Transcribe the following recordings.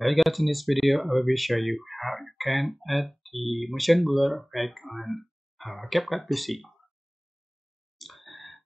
Alright guys, in this video I will be show you how you can add the motion blur effect on uh, CapCut PC.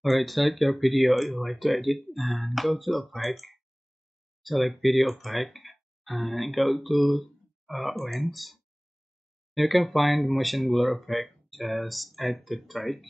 Alright, select your video you like to edit and go to effect, select video effect and go to uh, lens. You can find motion blur effect, just add the track.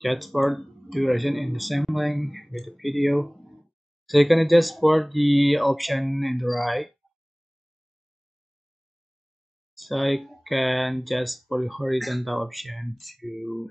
Just for duration in the same length with the video. So you can adjust for the option in the right so I can just put horizontal option to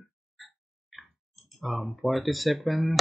um, 47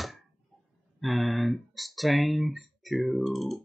and strength to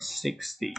60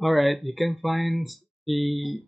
alright you can find the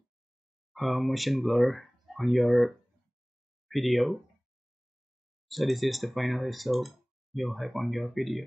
uh, motion blur on your video. So this is the final result you'll have on your video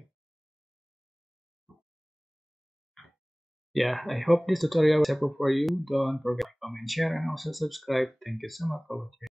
yeah i hope this tutorial was helpful for you. Don't forget to comment share and also subscribe. Thank you so much for watching